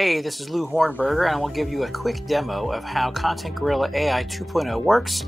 Hey, this is Lou Hornberger, and I will give you a quick demo of how Content Gorilla AI 2.0 works.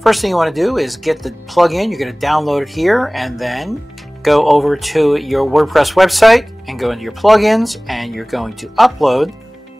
First thing you want to do is get the plugin. You're going to download it here, and then go over to your WordPress website and go into your plugins, and you're going to upload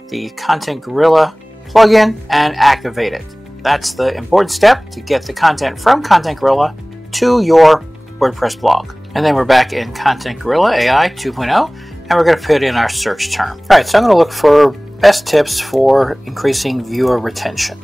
the Content Gorilla plugin and activate it. That's the important step to get the content from Content Gorilla to your WordPress blog. And then we're back in Content Gorilla AI 2.0 and we're going to put in our search term. All right, so I'm going to look for best tips for increasing viewer retention.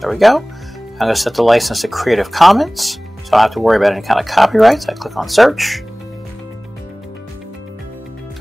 There we go. I'm going to set the license to Creative Commons, so I don't have to worry about any kind of copyrights. I click on search.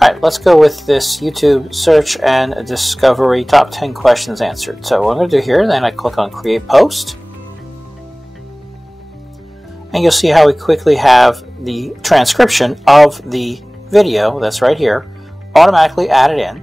All right, let's go with this YouTube search and discovery top 10 questions answered. So what I'm going to do here, then I click on create post. And you'll see how we quickly have the transcription of the video that's right here automatically added in.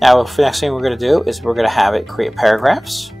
Now the next thing we're going to do is we're going to have it create paragraphs.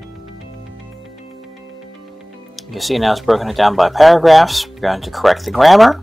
You see now it's broken it down by paragraphs. We're going to correct the grammar.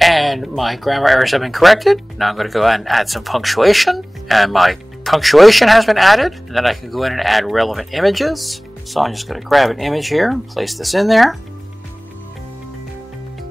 And my grammar errors have been corrected. Now I'm going to go ahead and add some punctuation. And my punctuation has been added. And then I can go in and add relevant images. So I'm just going to grab an image here and place this in there.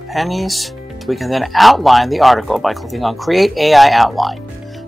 Pennies we can then outline the article by clicking on Create AI Outline.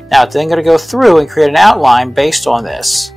Now it's then going to go through and create an outline based on this.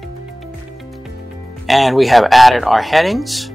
And we have added our headings,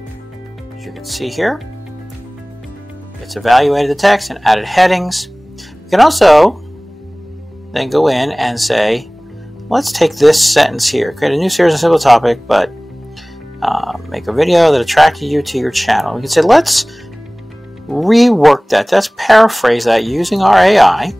as you can see here. It's evaluated the text and added headings. We can also then go in and say, let's take this sentence here, create a new series of simple topic, but uh, make a video that attracted you to your channel. We can say, let's rework that. Let's paraphrase that using our AI.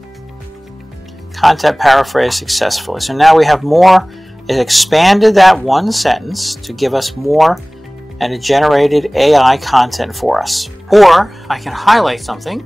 Content paraphrase successfully. So now we have more. It expanded that one sentence to give us more and it generated AI content for us. Or I can highlight something,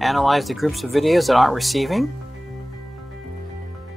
analyze the groups of videos that aren't receiving,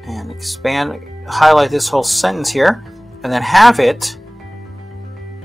and expand, highlight this whole sentence here, and then have it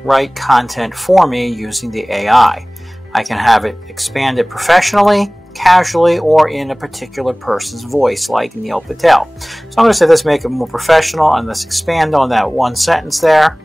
write content for me using the AI. I can have it expanded professionally, casually, or in a particular person's voice, like Neil Patel. So I'm going to say let's make it more professional and let's expand on that one sentence there.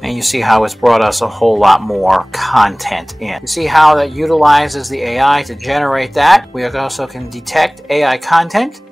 And you see how it's brought us a whole lot more content in. You see how that utilizes the AI to generate that. We also can detect AI content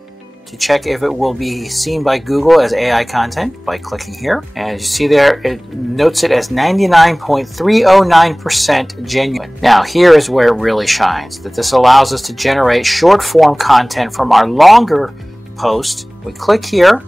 to check if it will be seen by Google as AI content by clicking here. And as you see there, it notes it as 99.309% genuine. Now, here is where it really shines, that this allows us to generate short form content from our longer post. We click here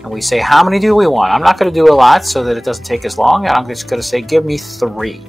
and we say, how many do we want? I'm not going to do a lot so that it doesn't take as long. I'm just going to say, give me three.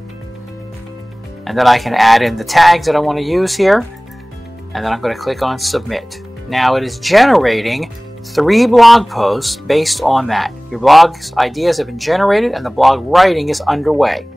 And then I can add in the tags that I want to use here. And then I'm going to click on submit. Now it is generating three blog posts based on that. Your blog's ideas have been generated and the blog writing is underway.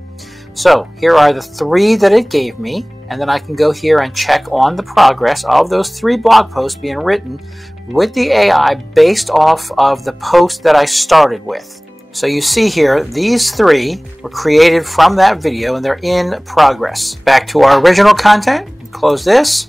So here are the three that it gave me, and then I can go here and check on the progress of those three blog posts being written with the AI based off of the post that I started with. So you see here, these three were created from that video and they're in progress. Back to our original content, close this.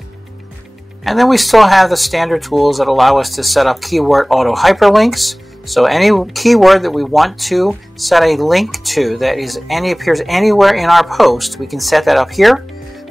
And then we still have the standard tools that allow us to set up keyword auto hyperlinks. So any keyword that we want to set a link to that is any appears anywhere in our post, we can set that up here.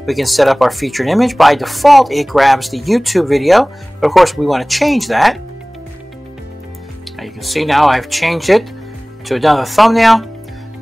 We can set up our featured image. By default, it grabs the YouTube video. But of course, we want to change that. Now you can see now I've changed it to another thumbnail.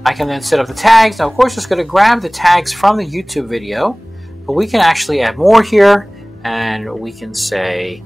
I can then set up the tags. Now, of course, it's going to grab the tags from the YouTube video, but we can actually add more here and we can say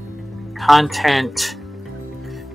content,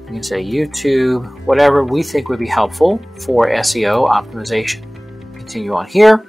we can say YouTube, whatever we think would be helpful for SEO optimization. Continue on here.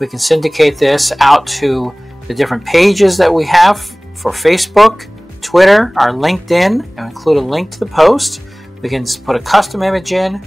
We can syndicate this out to the different pages that we have for Facebook, Twitter, our LinkedIn, and include a link to the post. We can put a custom image in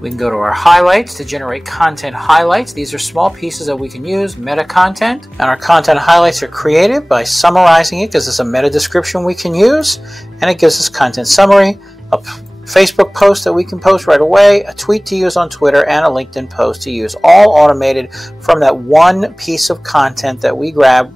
we can go to our highlights to generate content highlights. These are small pieces that we can use, meta content. And our content highlights are created by summarizing it because it's a meta description we can use. And it gives us content summary, a Facebook post that we can post right away, a tweet to use on Twitter, and a LinkedIn post to use, all automated from that one piece of content that we grab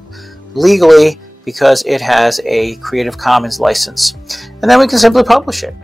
legally because it has a Creative Commons license. And then we can simply publish it.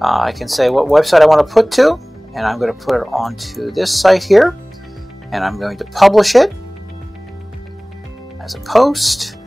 Uh, I can say what website I want to put to, and I'm going to put it onto this site here, and I'm going to publish it as a post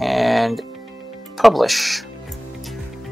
and publish.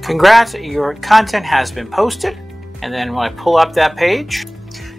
Congrats, your content has been posted. And then when I pull up that page,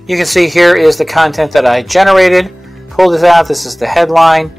you can see here is the content that I generated. Pull this out, this is the headline.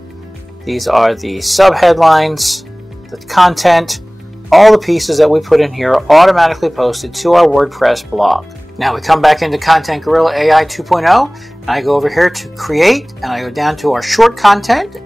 These are the sub-headlines, the content, all the pieces that we put in here are automatically posted to our WordPress blog. Now we come back into Content Gorilla AI 2.0 and I go over here to create and I go down to our short content.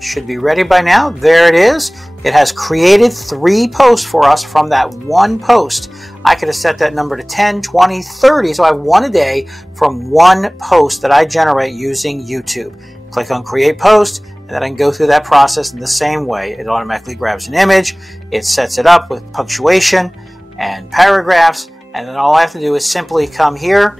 Should be ready by now. There it is. It has created three posts for us from that one post. I could have set that number to 10, 20, 30. So I have one a day from one post that I generate using YouTube. Click on create post and then I can go through that process in the same way. It automatically grabs an image, it sets it up with punctuation and paragraphs, and then all I have to do is simply come here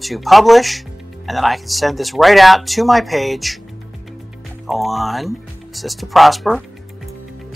to publish, and then I can send this right out to my page on Assist to Prosper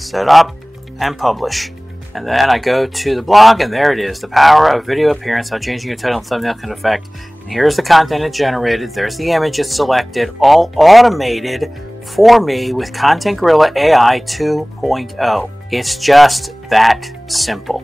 set up, and publish. And then I go to the blog, and there it is the power of video appearance, how changing your title and thumbnail can affect. And here's the content it generated, there's the image it selected, all automated for me with Content Gorilla AI 2.0. It's just that simple.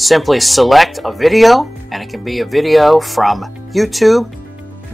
Simply select a video, and it can be a video from YouTube,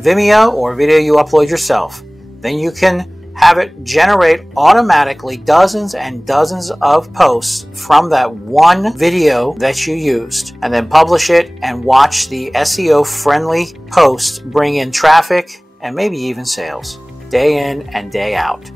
Vimeo, or a video you upload yourself. Then you can have it generate automatically dozens and dozens of posts from that one video that you used and then publish it and watch the SEO friendly posts bring in traffic and maybe even sales day in and day out.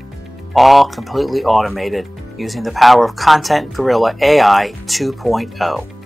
All completely automated using the power of Content Gorilla AI 2.0.